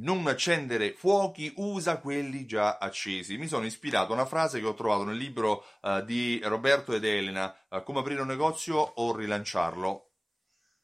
Non accendere fuochi, usa quelli già accesi. Mi sono ispirato a una frase che ho trovato nel libro uh, di Roberto ed Elena, uh, Come aprire un negozio o rilanciarlo.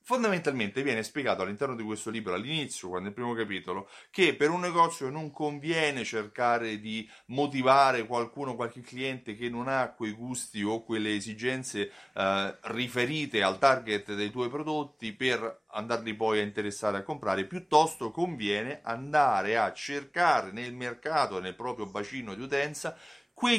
Fondamentalmente viene spiegato all'interno di questo libro, all'inizio, quando il primo capitolo, che per un negozio non conviene cercare di motivare qualcuno, qualche cliente che non ha quei gusti o quelle esigenze eh, riferite al target dei tuoi prodotti per andarli poi a interessare a comprare, piuttosto conviene andare a cercare nel mercato, nel proprio bacino di utenza, quei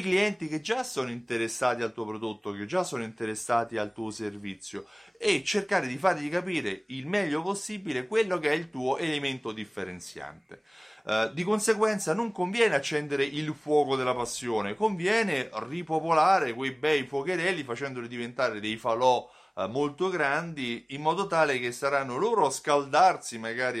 clienti che già sono interessati al tuo prodotto, che già sono interessati al tuo servizio e cercare di fargli capire il meglio possibile quello che è il tuo elemento differenziante. Uh, di conseguenza non conviene accendere il fuoco della passione, conviene ripopolare quei bei fuocherelli facendoli diventare dei falò uh, molto grandi in modo tale che saranno loro a scaldarsi magari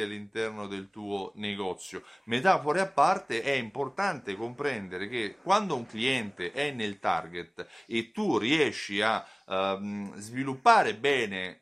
all'interno del tuo negozio. Metafore a parte, è importante comprendere che quando un cliente è nel target e tu riesci a uh, sviluppare bene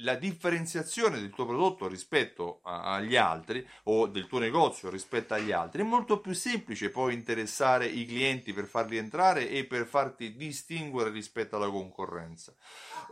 la differenziazione del tuo prodotto rispetto agli altri o del tuo negozio rispetto agli altri è molto più semplice poi interessare i clienti per farli entrare e per farti distinguere rispetto alla concorrenza.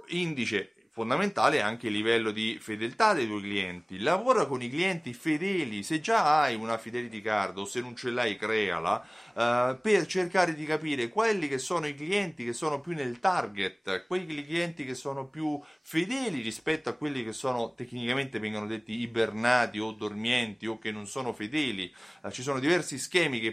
Indice fondamentale anche il livello di fedeltà dei tuoi clienti. Lavora con i clienti fedeli, se già hai una fidelity card o se non ce l'hai, creala uh, per cercare di capire quelli che sono i clienti che sono più nel target, quei clienti che sono più fedeli rispetto a quelli che sono tecnicamente vengono detti ibernati o dormienti o che non sono fedeli. Uh, ci sono diversi schemi che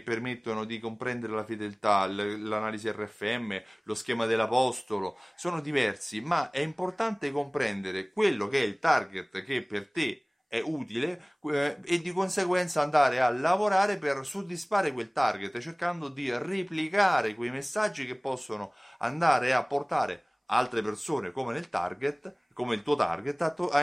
permettono di comprendere la fedeltà, l'analisi RFM, lo schema dell'apostolo, sono diversi, ma è importante comprendere quello che è il target che per te è utile eh, e di conseguenza andare a lavorare per soddisfare quel target cercando di replicare quei messaggi che possono andare a portare altre persone come nel target come il tuo target a, to- a,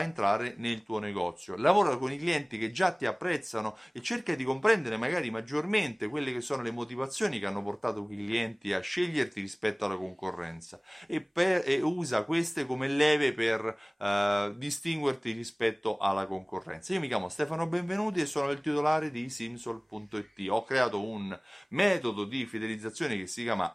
entrare nel tuo negozio. Lavora con i clienti che già ti apprezzano e cerca di comprendere magari maggiormente quelle che sono le motivazioni che hanno portato quei clienti a sceglierti rispetto alla concorrenza e, per, e usa queste come leve per uh, distinguerti rispetto alla concorrenza. Io mi chiamo Stefano Benvenuti e sono il titolare di Simsol.it. Ho creato un metodo di fidelizzazione che si chiama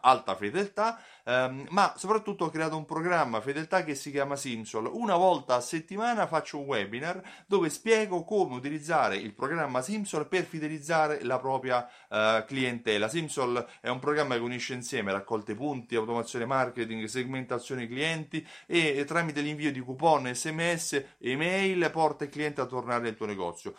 Alta Fedeltà, um, ma soprattutto ho creato un programma fedeltà che si chiama Simsol una volta a settimana faccio un webinar dove spiego come utilizzare il programma Simsol per fidelizzare la propria uh, clientela. Simsol è un programma che unisce insieme raccolte punti, automazione marketing, segmentazione clienti e, e tramite l'invio di coupon, sms, email porta il cliente a tornare nel tuo negozio.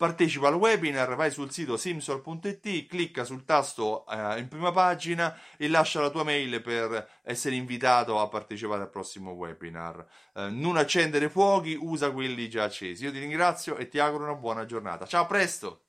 Partecipa al webinar, vai sul sito simsol.it, clicca sul tasto eh, in prima pagina e lascia la tua mail per essere invitato a partecipare al prossimo webinar. Eh, non accendere fuochi, usa quelli già accesi. Io ti ringrazio e ti auguro una buona giornata. Ciao, a presto!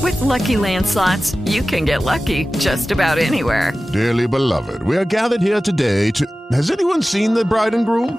With lucky landslots, you can get lucky just about anywhere. Dearly beloved, we are gathered here today to. Has anyone seen the bride and groom?